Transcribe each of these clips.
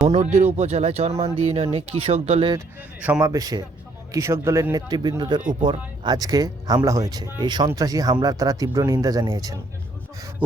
মনুরদির উপজেলায় চরমান্দি ইউনিয়নে কৃষক দলের সমাবেশে কৃষক দলের নেতৃবৃন্দদের উপর আজকে হামলা হয়েছে। এই সন্ত্রাসী হামলার তারা তীব্র নিন্দা জানিয়েছেন।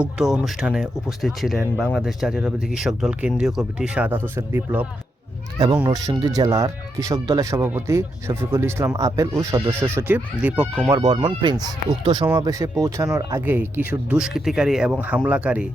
উক্ত অনুষ্ঠানে উপস্থিত ছিলেন বাংলাদেশ জাতীয়তাবাদী কৃষক দল কেন্দ্রীয় কমিটি সাদাত হোসেন বিপ্লব এবং নরসিংদী জেলার কৃষক দলের সভাপতি শফিকুল ইসলাম আপেল ও সদস্য সচিব দীপক কুমার বর্মন প্রিন্স। উক্ত সমাবেশে পৌঁছানোর আগেই কিছু দুষ্কৃতিকারী এবং হামলাকারী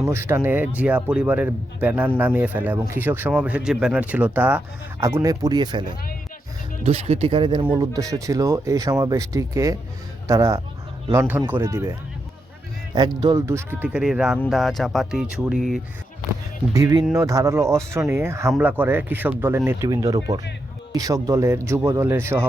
অনুষ্ঠানে জিয়া পরিবারের ব্যানার নামিয়ে ফেলে এবং কৃষক সমাবেশের যে ব্যানার ছিল তা আগুনে পুড়িয়ে ফেলে। দুষ্কৃতিকারীদের মূল উদ্দেশ্য ছিল এই সমাবেশটিকে তারা লণ্ঠন করে দিবে। একদল দুষ্কৃতিকারী রান্দা চাপাতি, ছুরি বিভিন্ন ধারালো অস্ত্র নিয়ে হামলা করে কৃষক দলের নেতৃবৃন্দর উপর। কৃষক দলের, যুব দলের সহ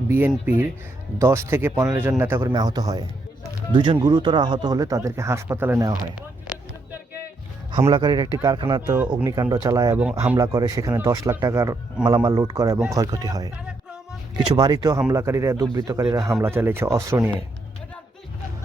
বিএনপির দশ থেকে পনেরো জন নেতাকর্মী আহত হয়। দুজন গুরুতর আহত হলে তাদেরকে হাসপাতালে নেওয়া হয়। হামলাকারীর একটি কারখানাতে অগ্নিকাণ্ড চালায় এবং হামলা করে সেখানে দশ লাখ টাকার মালামাল লুট করে এবং ক্ষয়ক্ষতি হয়। কিছু বাড়িতেও হামলাকারীরা, দুর্বৃত্তকারীরা হামলা চালিয়েছে অস্ত্র নিয়ে।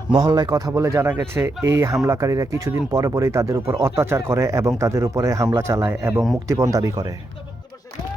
মহল্লায় কথা বলে জানা গেছে এই হামলাকারীরা কিছুদিন পরে পরেই তাদের উপর অত্যাচার করে এবং তাদের উপরে হামলা চালায় এবং মুক্তিপণ দাবি করে।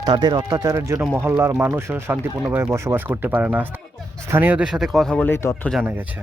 তাদের অত্যাচারের জন্য মহল্লার মানুষও শান্তিপূর্ণভাবে বসবাস করতে পারে না। স্থানীয়দের সাথে কথা বলেই তথ্য জানা গেছে।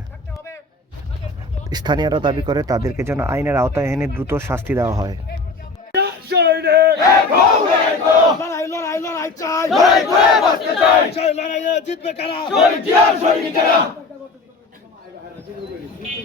স্থানীয়রা দাবি করে তাদেরকে যেন আইনের আওতায় এনে দ্রুত শাস্তি দেওয়া হয়। লড়াই লড়াই লড়াই চাই। লড়াই করে বাঁচতে চাই। লড়াইয়ে জিতবে কারা? শহীদ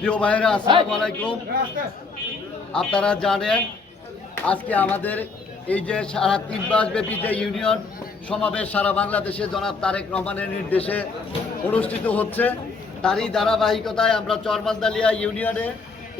প্রিয় ভাইরা আসসালামু আলাইকুম। আপনারা জানেন আজকে আমাদের এই যে সারা তিন মাস ব্যাপী যে ইউনিয়ন সমাবেশ সারা বাংলাদেশে জনাব তারেক রহমানের নির্দেশে অনুষ্ঠিত হচ্ছে তারই ধারাবাহিকতায় আমরা চরমান্দালিয়া ইউনিয়নে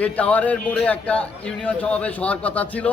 এই টাওয়ারের মোড়ে একটা ইউনিয়ন সমাবেশ হওয়ার কথা ছিল।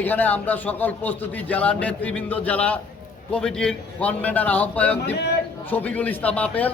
এখানে আমরা সকল প্রস্তুতি জেলার নেতৃবৃন্দ জেলা কমিটির কনভেনার আহ্বায়ক শফিকুল ইসলাম আপেল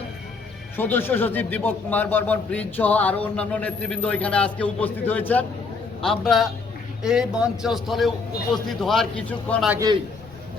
সদস্য সচিব দীপক কুমার বর্মন, প্রিন্স সহ আরও অন্যান্য নেতৃবৃন্দ এখানে আজকে উপস্থিত হয়েছেন। আমরা এই মঞ্চস্থলে উপস্থিত হওয়ার কিছুক্ষণ আগেই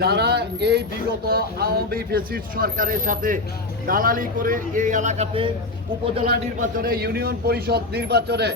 যারা এই বিগত আওয়ামী ফেসিস্ট সরকারের সাথে দালালি করে এই এলাকাতে উপজেলা নির্বাচনে, ইউনিয়ন পরিষদ নির্বাচনে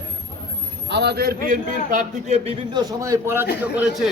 আমাদের বিএনপির প্রার্থীকে বিভিন্ন সময়ে পরাজিত করেছে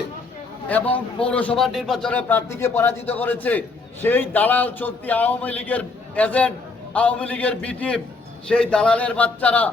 এবং পৌরসভা নির্বাচনে প্রার্থীকে পরাজিত করেছে, সেই দালাল শক্তি আওয়ামী লীগের এজেন্ট আওয়ামী লীগের বিটিম সেই দালালের বাচ্চারা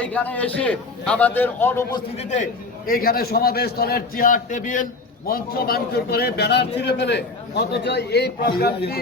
এইখানে এসে আমাদের অনুপস্থিতিতে এইখানে সমাবেশ স্থলের চেয়ার টেবিল মঞ্চ ভাঙচুর করে ব্যানার ছিঁড়ে ফেলে। অথচ এই প্রোগ্রামটি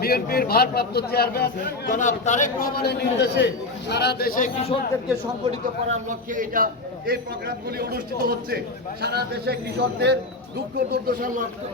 বিএনপির ভারপ্রাপ্ত চেয়ারম্যান জনাব তারেক রহমানের নির্দেশে সারা দেশে কৃষকদেরকে সংগঠিত করার লক্ষ্যে এটা, এই প্রোগ্রামগুলি অনুষ্ঠিত হচ্ছে। সারা দেশে কৃষকদের দুঃখ দুর্দশা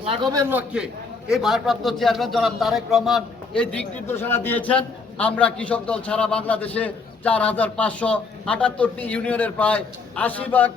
লাঘবের লক্ষ্যে এই ভারপ্রাপ্ত চেয়ারম্যান জনাব তারেক রহমান এই দিক নির্দেশনা দিয়েছেন। আমরা কৃষক দল ছাড়া বাংলাদেশে চার হাজার পাঁচশো আটাত্তরটি ইউনিয়নের প্রায় আশি ভাগ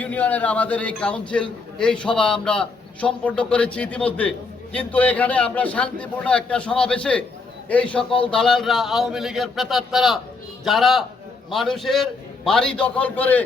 ইউনিয়নের আমাদের এই কাউন্সিল, এই সভা আমরা সম্পন্ন করেছি ইতিমধ্যে। কিন্তু এখানে আমরা শান্তিপূর্ণ একটা সমাবেশে এই সকল দালালরা, আওয়ামী লীগের প্রেতাত্মারা, যারা মানুষের বাড়ি দখল করে,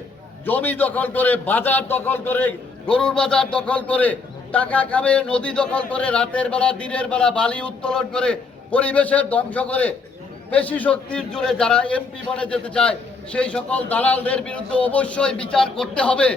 জমি দখল করে, বাজার দখল করে, গরুর বাজার দখল করে, টাকা কামে নদী দখল করে, রাতের বেলা, দিনের বেলা বালি উত্তোলন করে, পরিবেশের ধ্বংস করে পেশি শক্তির জুড়ে যারা এমপি বনে যেতে চায় সেই সকল দালালদের বিরুদ্ধে অবশ্যই বিচার করতে হবে।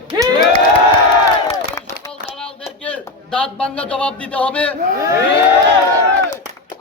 সকল দালালদেরকে দাঁত ভাঙ্গা জবাব দিতে হবে।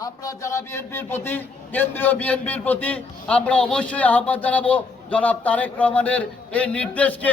আমরা যারা বিএনপির প্রতি কেন্দ্রীয় বিএনপির প্রতি আমরা অবশ্যই আহ্বান জানাব জনাব তারেক রহমানের এই নির্দেশকে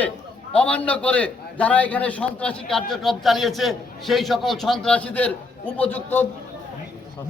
অমান্য করে যারা এখানে সন্ত্রাসী কার্যক্রম চালিয়েছে সেই সকল সন্ত্রাসীদের উপযুক্ত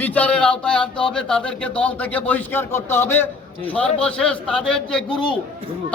বিচারের আওতায় আনতে হবে তাদেরকে দল থেকে বহিষ্কার করতে হবে। সর্বশেষ তাদের যে গুরু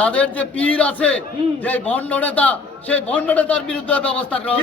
তাদের যে পীর আছে যে ভণ্ড নেতা সেই ভণ্ড নেতার বিরুদ্ধে ব্যবস্থা গ্রহণ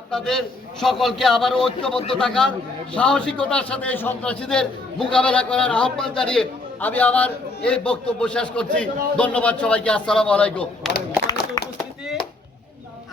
আপনাদের সকলকে আবারও ঐক্যবদ্ধ থাকার সাহসিকতার সাথে এই সন্ত্রাসীদের মোকাবেলা করার আহ্বান জানিয়ে আমি আমার এই বক্তব্য শেষ করছি। ধন্যবাদ সবাইকে আসসালামু আলাইকুম।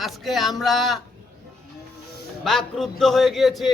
আজকে আমরা বাকরুদ্ধ হয়ে গিয়েছি।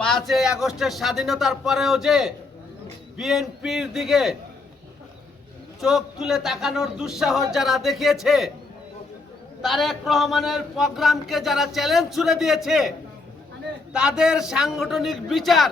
পাঁচই আগস্টের স্বাধীনতার পরেও যে বিএনপির দিকে চোখ তুলে তাকানোর দুঃসাহস যারা দেখিয়েছে তারেক রহমানের প্রোগ্রামকে যারা চ্যালেঞ্জ ছুড়ে দিয়েছে তাদের সাংগঠনিক বিচার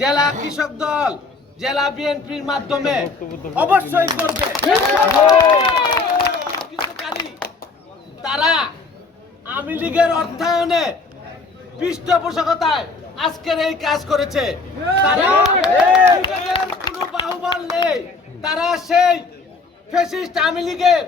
জেলা কৃষক দল জেলা বিএনপির মাধ্যমে অবশ্যই করবে। দুষ্কৃতকারী পৃষ্ঠপোষকতায় আজকের এই কাজ করেছে। তারা কোনো বাহুবল নেই। তারা সেই ফেসিস্ট আওয়ামী লীগের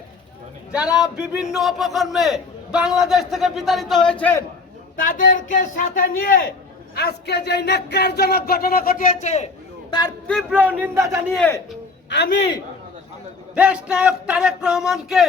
যারা বিভিন্ন অপকর্মে বাংলাদেশ থেকে বিতাড়িত হয়েছেন তাদেরকে সাথে নিয়ে আজকে যে নেককারজনক ঘটনা ঘটিয়েছে তার তীব্র নিন্দা জানিয়ে আমি দেশ নায়ক তারেক রহমানকে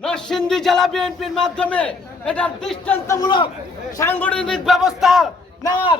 নরসিংদী জেলা বিএনপির মাধ্যমে এটার দৃষ্টান্তমূলক সাংগঠনিক ব্যবস্থা নেওয়ার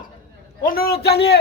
অনুরোধ জানিয়ে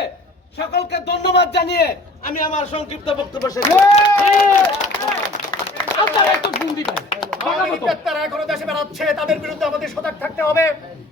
সকলকে ধন্যবাদ জানিয়ে আমি আমার সংক্ষিপ্ত বক্তব্য শেষ করছি। আওয়ামী লীগ তারা এখনও দেশে বেড়াচ্ছে তাদের বিরুদ্ধে আমাদের সজাগ থাকতে হবে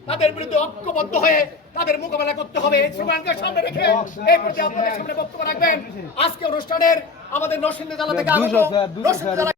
তাদের বিরুদ্ধে ঐক্যবদ্ধ হয়ে তাদের মোকাবেলা করতে হবে। এই স্লোগানকে সামনে রেখে এই প্রতি আপনাদের সামনে বক্তব্য রাখবেন। আজকে অনুষ্ঠানের আমাদের নরসিংদী জেলা থেকে আগত নরসিংদী জেলা